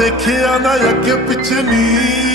ਦੇਖਿਆ ਨਾ ਅੱਗੇ ਪਿੱਛੇ ਨੀ